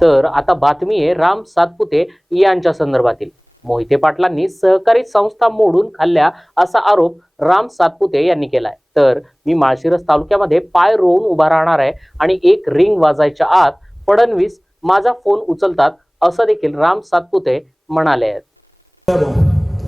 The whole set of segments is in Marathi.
तर आता बातमी आहे राम सातपुते यांच्या संदर्भातील. मोहिते पाटलांनी सहकारी संस्था मोडून खाल्ल्या असा आरोप राम सातपुते यांनी केलाय. तर मी माळशिरस तालुक्यामध्ये पाय रोवून उभा राहणार आहे आणि एक रिंग वाजायच्या आत फडणवीस माझा फोन उचलतात असं देखील राम सातपुते म्हणाले आहेत.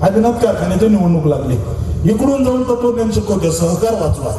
अभिनव कारखान्याची निवडणूक लागली. इकडून जाऊन तत्वज्ञान शिकवते सहकार वाचवा.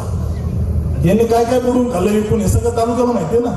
यांनी काय काय बुडून खाल्लं विकून हे सगळं तालुक्याला माहितीये ना.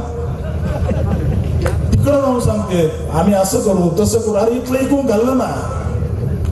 तिकडं जाऊन सांगते आम्ही असं करू तसं करू अरे इथलं इकून घाललं ना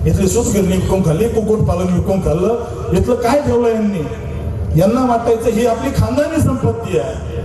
इथली सूतगिरणी विकून खाल्ली कुकुट पालन विकून खाल्लं इथलं काय ठेवलं यांनी यांना वाटायचं ही आपली खानदानी संपत्ती आहे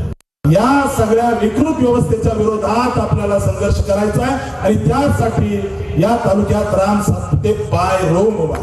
या सगळ्या विकृत व्यवस्थेच्या विरोधात आपल्याला संघर्ष करायचा आहे आणि त्यासाठी या तालुक्यात राम सातपुते पाय रोम उभा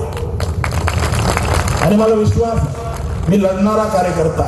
आणि मला विश्वास मी लढणारा कार्यकर्ता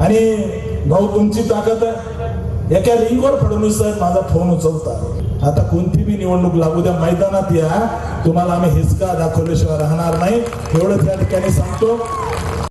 आणि भाऊ तुमची ताकद आहे एका रिंगवर फडणवीस साहेब माझा फोन उचलतात. आता कोणती बी निवडणूक लागू द्या मैदानात या. तुम्हाला आम्ही हिसका दाखवल्याशिवाय राहणार नाही. एवढंच या ठिकाणी सांगतो.